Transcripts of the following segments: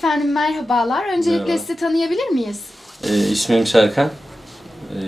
Efendim merhabalar. Öncelikle Merhaba. sizi tanıyabilir miyiz? Ee, ismim Serkan. Ee,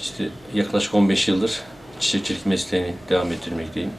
işte yaklaşık 15 yıldır çiçekçilik mesleğini devam ettirmekteyim.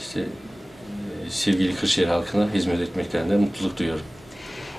İşte e, sevgili Kırşehir halkına hizmet etmekten de mutluluk duyuyorum.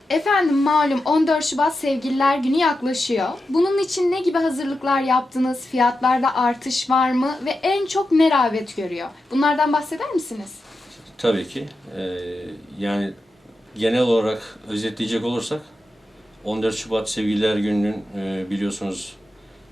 Efendim malum 14 Şubat Sevgililer Günü yaklaşıyor. Bunun için ne gibi hazırlıklar yaptınız? Fiyatlarda artış var mı? Ve en çok ne rağbet görüyor? Bunlardan bahseder misiniz? Tabii ki e, yani genel olarak özetleyecek olursak 14 Şubat Sevgililer Günü'nün e, biliyorsunuz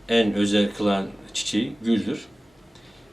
en özel kılan çiçeği güldür.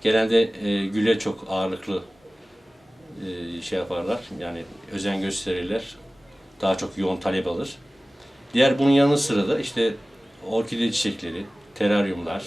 Genelde e, güle çok ağırlıklı e, şey yaparlar yani özen gösterirler. Daha çok yoğun talep alır. Diğer bunun yanı sıra da işte orkide çiçekleri, teraryumlar,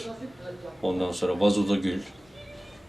ondan sonra vazoda gül,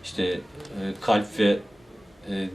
işte e, kalp ve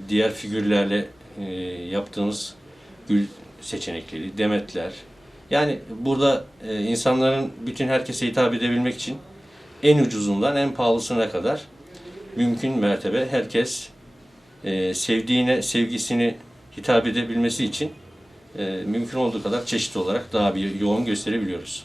diğer figürlerle e, yaptığımız gül seçenekleri, demetler. Yani burada e, insanların bütün herkese hitap edebilmek için en ucuzundan en pahalısına kadar mümkün mertebe herkes e, sevdiğine, sevgisini hitap edebilmesi için e, mümkün olduğu kadar çeşitli olarak daha bir yoğun gösterebiliyoruz.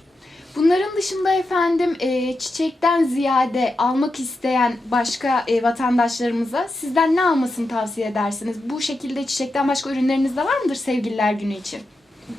Bunların dışında efendim e, çiçekten ziyade almak isteyen başka e, vatandaşlarımıza sizden ne almasını tavsiye edersiniz? Bu şekilde çiçekten başka ürünleriniz de var mıdır Sevgililer Günü için?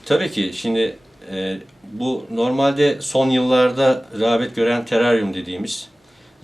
Tabii ki şimdi e, bu normalde son yıllarda rağbet gören teraryum dediğimiz,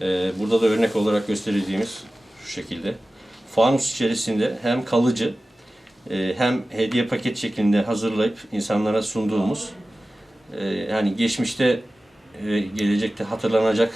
e, burada da örnek olarak gösterildiğimiz şu şekilde. Fanus içerisinde hem kalıcı e, hem hediye paket şeklinde hazırlayıp insanlara sunduğumuz, e, yani geçmişte e, gelecekte hatırlanacak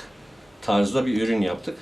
tarzda bir ürün yaptık.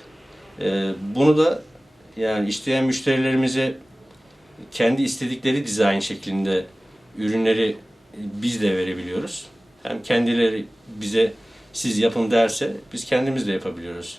E, bunu da yani isteyen müşterilerimize kendi istedikleri dizayn şeklinde ürünleri biz de verebiliyoruz. Hem kendileri bize siz yapın derse biz kendimiz de yapabiliyoruz.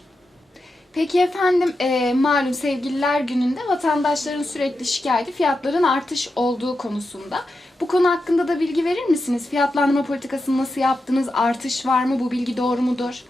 Peki efendim e, malum Sevgililer Günü'nde vatandaşların sürekli şikayeti fiyatların artış olduğu konusunda. Bu konu hakkında da bilgi verir misiniz? Fiyatlandırma politikasını nasıl yaptınız? Artış var mı? Bu bilgi doğru mudur?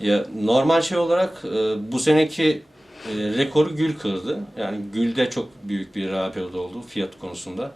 Ya normal şey olarak e, bu seneki e, rekoru gül kırdı. Yani gülde çok büyük bir rağbet oldu fiyat konusunda.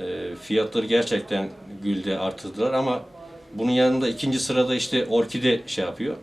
E, fiyatları gerçekten gülde artırdılar ama bunun yanında ikinci sırada işte orkide şey yapıyor.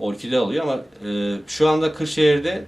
Orkide alıyor ama e, şu anda Kırşehir'de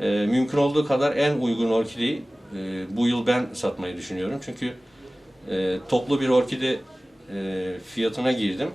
e, mümkün olduğu kadar en uygun orkideyi e, bu yıl ben satmayı düşünüyorum. Çünkü e, toplu bir orkide e, fiyatına girdim.